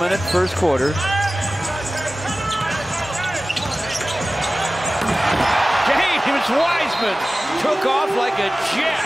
Minute first quarter. James Wiseman took off like a jet,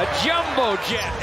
a jumbo jet.